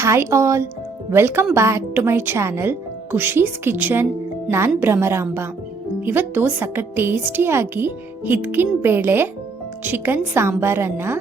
Hi all welcome back to my channel Khushi's kitchen ನಾನು ಭ್ರಮರಾಂಬ. ಇವತ್ತು ಸಖತ್ ಟೇಸ್ಟಿಯಾಗಿ ಹಿದ್ಕಿನ ಬೇಳೆ ಚಿಕನ್ ಸಾಂಬಾರನ್ನು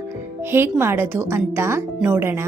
ಹೇಗೆ ಮಾಡೋದು ಅಂತ ನೋಡೋಣ.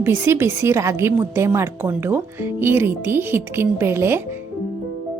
ಬಿಸಿ ಬಿಸಿ ರಾಗಿ ಮುದ್ದೆ ಮಾಡಿಕೊಂಡು ಈ ರೀತಿ ಹಿದ್ಕಿನ ಬೇಳೆ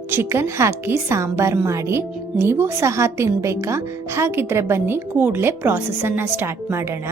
ಚಿಕನ್ ಹಾಕಿ ಸಾಂಬಾರ್ ಮಾಡಿ ನೀವು ಸಹ ತಿನ್ಬೇಕಾ? ಹಾಗಿದ್ರೆ ಬನ್ನಿ ಕೂಡಲೇ ಪ್ರಾಸೆಸನ್ನು ಸ್ಟಾರ್ಟ್ ಮಾಡೋಣ.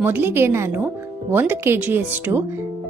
ಮೊದಲಿಗೆ ನಾನು ಒಂದು ಕೆ ಜಿಯಷ್ಟು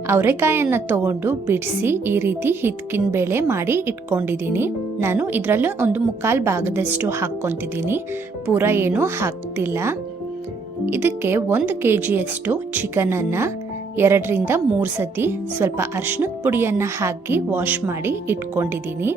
ಅವರೆಕಾಯನ್ನು ತಗೊಂಡು ಬಿಡಿಸಿ ಈ ರೀತಿ ಹಿತ್ಕಿನ ಬೇಳೆ ಮಾಡಿ ಇಟ್ಕೊಂಡಿದ್ದೀನಿ. ನಾನು ಇದರಲ್ಲೂ ಒಂದು ಮುಕ್ಕಾಲು ಭಾಗದಷ್ಟು ಹಾಕ್ಕೊತಿದ್ದೀನಿ. ಪೂರ ಏನೂ ಹಾಕ್ತಿಲ್ಲ. ಇದಕ್ಕೆ ಒಂದು ಕೆ ಜಿಯಷ್ಟು ಚಿಕನನ್ನು ಎರಡರಿಂದ ಮೂರು ಸತಿ ಸ್ವಲ್ಪ ಅರ್ಶಿನದ ಪುಡಿಯನ್ನು ಹಾಕಿ ವಾಶ್ ಮಾಡಿ ಇಟ್ಕೊಂಡಿದ್ದೀನಿ.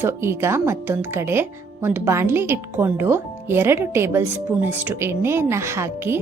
ಸೊ, ಈಗ ಮತ್ತೊಂದು ಕಡೆ ಒಂದು ಬಾಣಲಿ ಇಟ್ಕೊಂಡು ಎರಡು ಟೇಬಲ್ ಸ್ಪೂನಷ್ಟು ಎಣ್ಣೆಯನ್ನು ಹಾಕಿ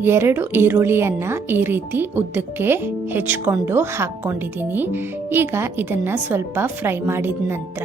ಎರಡು ಈರುಳ್ಳಿಯನ್ನು ಈ ರೀತಿ ಉದ್ದಕ್ಕೆ ಹೆಚ್ಕೊಂಡು ಹಾಕ್ಕೊಂಡಿದ್ದೀನಿ. ಈಗ ಇದನ್ನು ಸ್ವಲ್ಪ ಫ್ರೈ ಮಾಡಿದ ನಂತರ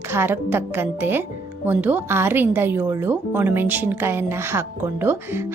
ಖಾರಕ್ಕೆ ತಕ್ಕಂತೆ ಒಂದು ಆರರಿಂದ ಏಳು ಒಣಮೆಣಸಿನ್ಕಾಯನ್ನು ಹಾಕ್ಕೊಂಡು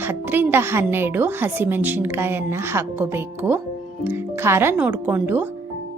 ಹತ್ತರಿಂದ ಹನ್ನೆರಡು ಹಸಿಮೆಣಸಿನ್ಕಾಯನ್ನು ಹಾಕ್ಕೋಬೇಕು. ಖಾರ ನೋಡಿಕೊಂಡು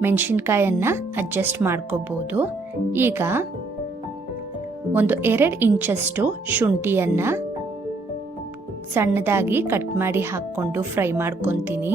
ಮೆಣಸಿನ್ಕಾಯನ್ನು ಅಡ್ಜಸ್ಟ್ ಮಾಡ್ಕೋಬೋದು. ಈಗ ಒಂದು ಎರಡು ಇಂಚಷ್ಟು ಶುಂಠಿಯನ್ನು ಸಣ್ಣದಾಗಿ ಕಟ್ ಮಾಡಿ ಹಾಕ್ಕೊಂಡು ಫ್ರೈ ಮಾಡ್ಕೊತೀನಿ.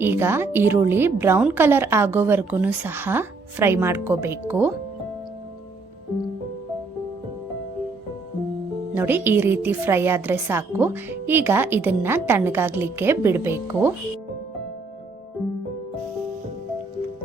ಈಗ ಈರುಳ್ಳಿ ಬ್ರೌನ್ ಕಲರ್ ಆಗೋವರೆಗೂ ಸಹ ಫ್ರೈ ಮಾಡ್ಕೋಬೇಕು. ನೋಡಿ, ಈ ರೀತಿ ಫ್ರೈ ಆದ್ರೆ ಸಾಕು. ಈಗ ಇದನ್ನ ತಣ್ಣಗಾಗ್ಲಿಕ್ಕೆ ಬಿಡಬೇಕು.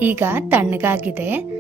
ಈಗ ತಣ್ಣಗಾಗಿದೆ.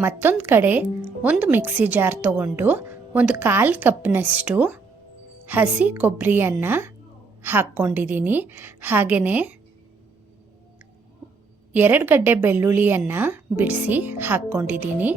ಮತ್ತೊಂದು ಕಡೆ ಒಂದು ಮಿಕ್ಸಿ ಜಾರ್ ತಗೊಂಡು ಒಂದು ಕಾಲು ಕಪ್ನಷ್ಟು ಹಸಿ ಕೊಬ್ಬರಿಯನ್ನು ಹಾಕ್ಕೊಂಡಿದ್ದೀನಿ. ಹಾಗೆಯೇ ಎರಡು ಗಡ್ಡೆ ಬೆಳ್ಳುಳ್ಳಿಯನ್ನು ಬಿಡಿಸಿ ಹಾಕ್ಕೊಂಡಿದ್ದೀನಿ.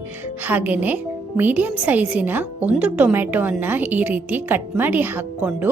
ಹಾಗೆಯೇ ಮೀಡಿಯಮ್ ಸೈಜಿನ ಒಂದು ಟೊಮೆಟೊವನ್ನು ಈ ರೀತಿ ಕಟ್ ಮಾಡಿ ಹಾಕ್ಕೊಂಡು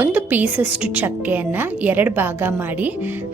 ಒಂದು ಪೀಸಷ್ಟು ಚಕ್ಕೆಯನ್ನು ಎರಡು ಭಾಗ ಮಾಡಿ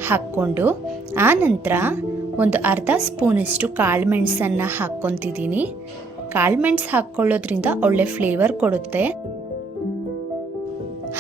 ಹಾಕ್ಕೊಂಡು ಆನಂತರ ಒಂದು ಅರ್ಧ ಸ್ಪೂನಷ್ಟು ಕಾಳು ಮೆಣಸನ್ನು ಹಾಕ್ಕೊತಿದ್ದೀನಿ. ಕಾಳು ಮೆಣಸು ಹಾಕ್ಕೊಳ್ಳೋದ್ರಿಂದ ಒಳ್ಳೆ ಫ್ಲೇವರ್ ಕೊಡುತ್ತೆ.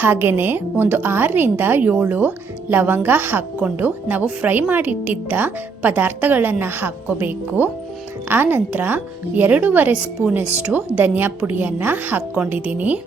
ಹಾಗೇನೆ ಒಂದು ಆರರಿಂದ ಏಳು ಲವಂಗ ಹಾಕ್ಕೊಂಡು ನಾವು ಫ್ರೈ ಮಾಡಿಟ್ಟಿದ್ದ ಪದಾರ್ಥಗಳನ್ನು ಹಾಕ್ಕೋಬೇಕು. ಆನಂತರ ಎರಡೂವರೆ ಸ್ಪೂನಷ್ಟು ಧನಿಯಾ ಪುಡಿಯನ್ನು ಹಾಕ್ಕೊಂಡಿದ್ದೀನಿ.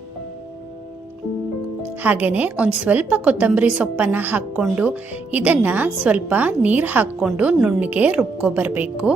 ಹಾಗೆಯೇ ಒಂದು ಸ್ವಲ್ಪ ಕೊತ್ತಂಬರಿ ಸೊಪ್ಪನ್ನು ಹಾಕ್ಕೊಂಡು ಇದನ್ನು ಸ್ವಲ್ಪ ನೀರು ಹಾಕ್ಕೊಂಡು ನುಣ್ಣಿಗೆ ರುಬ್ಕೊಬರಬೇಕು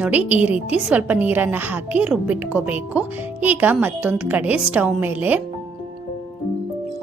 ನೋಡಿ ಈ ರೀತಿ ಸ್ವಲ್ಪ ನೀರನ್ನು ಹಾಕಿ ರುಬ್ಬಿಟ್ಕೋಬೇಕು. ಈಗ ಮತ್ತೊಂದು ಕಡೆ ಸ್ಟವ್ ಮೇಲೆ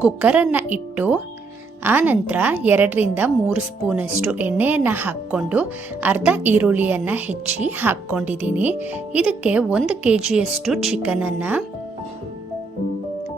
ಕುಕ್ಕರನ್ನು ಇಟ್ಟು ಆನಂತರ ಎರಡರಿಂದ ಮೂರು ಸ್ಪೂನಷ್ಟು ಎಣ್ಣೆಯನ್ನು ಹಾಕ್ಕೊಂಡು ಅರ್ಧ ಈರುಳ್ಳಿಯನ್ನು ಹೆಚ್ಚಿ ಹಾಕ್ಕೊಂಡಿದ್ದೀನಿ. ಇದಕ್ಕೆ ಒಂದು ಕೆ ಜಿಯಷ್ಟು ಚಿಕನನ್ನು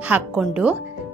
ಹಾಕ್ಕೊಂಡು,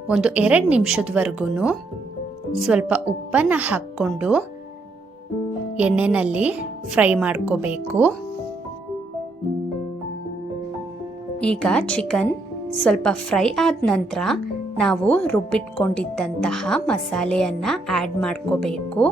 ಒಂದು ಎರಡು ನಿಮಿಷದವರೆಗೂ ಸ್ವಲ್ಪ ಉಪ್ಪನ್ನು ಹಾಕ್ಕೊಂಡು ಎಣ್ಣೆನಲ್ಲಿ ಫ್ರೈ ಮಾಡ್ಕೋಬೇಕು. ಈಗ ಚಿಕನ್ ಸ್ವಲ್ಪ ಫ್ರೈ ಆದ ನಂತರ ನಾವು ರುಬ್ಬಿಟ್ಕೊಂಡಿದ್ದಂತಹ ಮಸಾಲೆಯನ್ನು ಆ್ಯಡ್ ಮಾಡ್ಕೋಬೇಕು.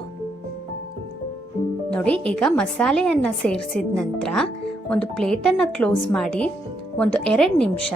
ನೋಡಿ, ಈಗ ಮಸಾಲೆಯನ್ನು ಸೇರಿಸಿದ ನಂತರ ಒಂದು ಪ್ಲೇಟನ್ನು ಕ್ಲೋಸ್ ಮಾಡಿ ಒಂದು ಎರಡು ನಿಮಿಷ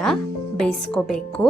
ಬೇಯಿಸ್ಕೋಬೇಕು.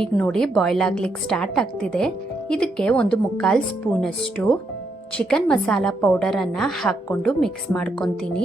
ಈಗ ನೋಡಿ ಬಾಯ್ಲ್ ಆಗ್ಲಿಕ್ಕೆ ಸ್ಟಾರ್ಟ್ ಆಗ್ತಿದೆ. ಇದಕ್ಕೆ ಒಂದು ಮುಕ್ಕಾಲು ಸ್ಪೂನಷ್ಟು ಚಿಕನ್ ಮಸಾಲ ಪೌಡರನ್ನು ಹಾಕ್ಕೊಂಡು ಮಿಕ್ಸ್ ಮಾಡ್ಕೊತೀನಿ.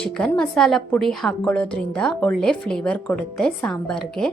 ಚಿಕನ್ ಮಸಾಲ ಪುಡಿ ಹಾಕ್ಕೊಳ್ಳೋದ್ರಿಂದ ಒಳ್ಳೆ ಫ್ಲೇವರ್ ಕೊಡುತ್ತೆ ಸಾಂಬಾರ್ಗೆ.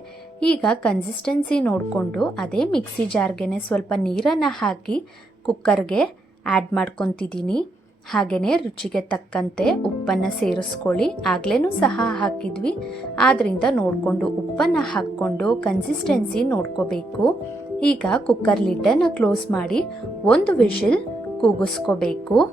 ಈಗ ಕನ್ಸಿಸ್ಟೆನ್ಸಿ ನೋಡಿಕೊಂಡು ಅದೇ ಮಿಕ್ಸಿ ಜಾರ್ಗೆ ಸ್ವಲ್ಪ ನೀರನ್ನು ಹಾಕಿ ಕುಕ್ಕರ್ಗೆ ಆ್ಯಡ್ ಮಾಡ್ಕೊತಿದ್ದೀನಿ ಹಾಗೆಯೇ ರುಚಿಗೆ ತಕ್ಕಂತೆ ಉಪ್ಪನ್ನು ಸೇರಿಸ್ಕೊಳ್ಳಿ. ಆಗ್ಲೇ ಸಹ ಹಾಕಿದ್ವಿ. ಆದ್ದರಿಂದ ನೋಡಿಕೊಂಡು ಉಪ್ಪನ್ನು ಹಾಕ್ಕೊಂಡು ಕನ್ಸಿಸ್ಟೆನ್ಸಿ ನೋಡ್ಕೋಬೇಕು. ಈಗ ಕುಕ್ಕರ್ ಲಿಡ್ಡನ್ನು ಕ್ಲೋಸ್ ಮಾಡಿ ಒಂದು ವಿಷಿಲ್ ಕೂಗಿಸ್ಕೋಬೇಕು.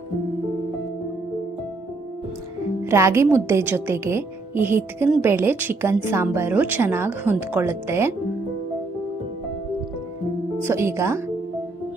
ರಾಗಿ ಮುದ್ದೆ ಜೊತೆಗೆ ಈ ಹಿತ್ಕಿನ ಬೇಳೆ ಚಿಕನ್ ಸಾಂಬಾರು ಚೆನ್ನಾಗಿ ಹೊಂದ್ಕೊಳ್ಳುತ್ತೆ. ಸೊ ಈಗ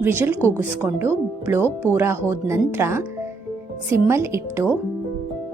ವಿಜಿಲ್ ಕೂಗಿಸ್ಕೊಂಡು ಬ್ಲೋ ಪೂರ ಹೋದ ನಂತರ ಸಿಮ್ಮಲ್ಲಿ ಇಟ್ಟು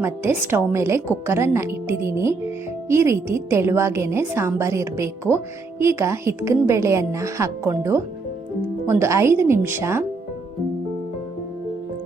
ಮತ್ತೆ ಸ್ಟವ್ ಮೇಲೆ ಕುಕ್ಕರನ್ನು ಇಟ್ಟಿದ್ದೀನಿ. ಈ ರೀತಿ ತೆಳುವಾಗೇ ಸಾಂಬಾರು ಇರಬೇಕು. ಈಗ ಹಿತ್ಕಿನ ಬೇಳೆಯನ್ನು ಹಾಕ್ಕೊಂಡು ಒಂದು ಐದು ನಿಮಿಷ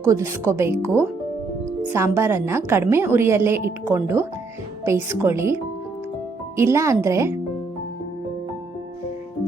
ಕುದಿಸ್ಕೋಬೇಕು. ಸಾಂಬಾರನ್ನು ಕಡಿಮೆ ಉರಿಯಲ್ಲೇ ಇಟ್ಕೊಂಡು ಬೇಯಿಸ್ಕೊಳ್ಳಿ. ಇಲ್ಲ ಅಂದರೆ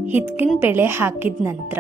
ಹಿತ್ಕಿನ ಬೇಳೆ ಹಾಕಿದ ನಂತರ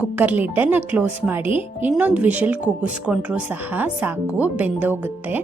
ಕುಕ್ಕರ್ ಲಿಡ್ಡನ್ನು ಕ್ಲೋಸ್ ಮಾಡಿ ಇನ್ನೊಂದು ವಿಷಲ್ ಕೂಗಿಸ್ಕೊಂಡ್ರೂ ಸಹ ಸಾಕು, ಬೆಂದೋಗುತ್ತೆ.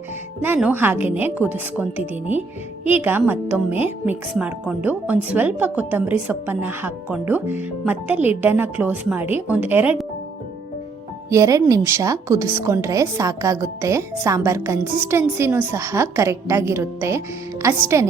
ನಾನು ಹಾಗೆಯೇ ಕುದಿಸ್ಕೊತಿದ್ದೀನಿ ಈಗ ಮತ್ತೊಮ್ಮೆ ಮಿಕ್ಸ್ ಮಾಡಿಕೊಂಡು ಒಂದು ಸ್ವಲ್ಪ ಕೊತ್ತಂಬರಿ ಸೊಪ್ಪನ್ನು ಹಾಕ್ಕೊಂಡು ಮತ್ತೆ ಲಿಡ್ಡನ್ನು ಕ್ಲೋಸ್ ಮಾಡಿ ಒಂದು ಎರಡು ಎರಡು ನಿಮಿಷ ಕುದಿಸ್ಕೊಂಡ್ರೆ ಸಾಕಾಗುತ್ತೆ. ಸಾಂಬಾರ್ ಕನ್ಸಿಸ್ಟೆನ್ಸಿನೂ ಸಹ ಕರೆಕ್ಟಾಗಿರುತ್ತೆ ಅಷ್ಟೇ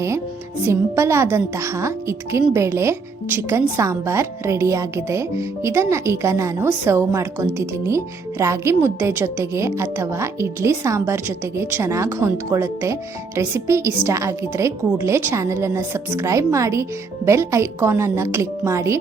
ಸಿಂಪಲ್ ಆದಂತಹ ಇದ್ಕಿನ ಬೇಳೆ ಚಿಕನ್ ಸಾಂಬಾರ್ ರೆಡಿಯಾಗಿದೆ ಇದನ್ನು ಈಗ ನಾನು ಸರ್ವ್ ಮಾಡ್ಕೊತಿದ್ದೀನಿ. ರಾಗಿ ಮುದ್ದೆ ಜೊತೆಗೆ ಅಥವಾ ಇಡ್ಲಿ ಸಾಂಬಾರ್ ಜೊತೆಗೆ ಚೆನ್ನಾಗಿ ಹೊಂದ್ಕೊಳ್ಳುತ್ತೆ. ರೆಸಿಪಿ ಇಷ್ಟ ಆಗಿದ್ರೆ ಕೂಡಲೇ ಚಾನಲನ್ನು ಸಬ್ಸ್ಕ್ರೈಬ್ ಮಾಡಿ ಬೆಲ್ ಐಕಾನನ್ನು ಕ್ಲಿಕ್ ಮಾಡಿ.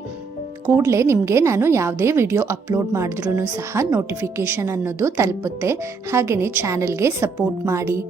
ಕೂಡಲೇ ನಿಮಗೆ ನಾನು ಯಾವುದೇ ವಿಡಿಯೋ ಅಪ್ಲೋಡ್ ಮಾಡಿದ್ರೂ ಸಹ ನೋಟಿಫಿಕೇಷನ್ ಅನ್ನೋದು ತಲುಪುತ್ತೆ. ಹಾಗೆಯೇ ಚಾನಲ್ಗೆ ಸಪೋರ್ಟ್ ಮಾಡಿ.